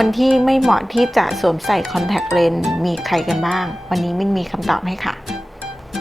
คนที่ไม่เหมาะที่จะสวมใส่คอนแทคเลนส์มีใครกันบ้าง วันนี้มินมีคำตอบให้ค่ะ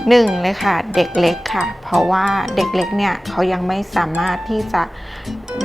หนึ่งเลยค่ะเด็กเล็กค่ะ เพราะว่าเด็กเล็กเนี่ยเขายังไม่สามารถที่จะ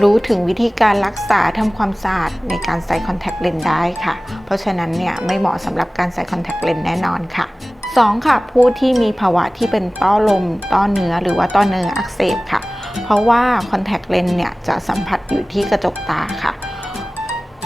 รู้ถึงวิธีการรักษาทำความสะอาดในการใส่คอนแทคเลนส์ได้ค่ะ เพราะฉะนั้นเนี่ยไม่เหมาะสำหรับการใส่คอนแทคเลนส์แน่นอนค่ะ 2. ค่ะ ผู้ที่มีภาวะที่เป็นต้อลม ต้อเนื้อหรือว่าต้อเนื้ออักเสบค่ะ เพราะว่าคอนแทคเลนส์เนี่ยจะสัมผัสอยู่ที่กระจกตาค่ะ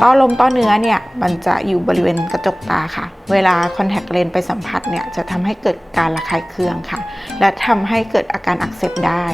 ต้อลมต้อเนื้อเนี่ยมันจะอยู่บริเวณกระจกตาค่ะ เวลาคอนแทคเลนส์ไปสัมผัสเนี่ยจะทำให้เกิดการระคายเคืองค่ะ และทำให้เกิดอาการอักเสบได้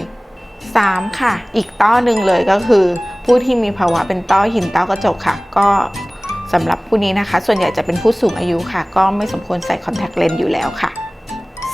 3. ค่ะ อีกต้อหนึ่งเลยก็คือ ผู้ที่มีภาวะเป็นต้อหินต้อกระจกค่ะ ก็สำหรับผู้นี้นะคะ ส่วนใหญ่จะเป็นผู้สูงอายุค่ะ ก็ไม่สมควรใส่คอนแทคเลนส์อยู่แล้วค่ะ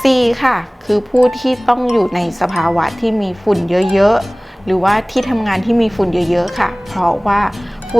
C ค่ะ คือผู้ที่ต้องอยู่ในสภาวะที่มีฝุ่นเยอะๆ หรือว่าที่ทำงานที่มีฝุ่นเยอะๆค่ะ เพราะว่า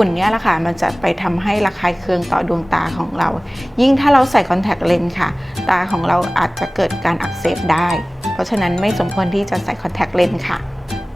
ฝุ่นเนี้ยแหละค่ะมันจะไปทำให้ระคายเคืองต่อดวงตาของเรา ยิ่งถ้าเราใส่คอนแทคเลนส์ค่ะ ตาของเราอาจจะเกิดการอักเสบได้ เพราะฉะนั้นไม่สมควรที่จะใส่คอนแทคเลนส์ค่ะ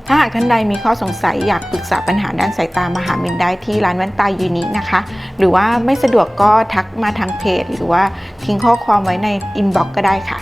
ถ้าหากท่านใดมีข้อสงสัยอยากปรึกษาปัญหาด้านสายตามาหามินได้ที่ร้านแว่นตายูนินะคะ หรือว่าไม่สะดวกก็ทักมาทางเพจ หรือว่าทิ้งข้อความไว้ในอินบ็อกซ์ก็ได้ค่ะ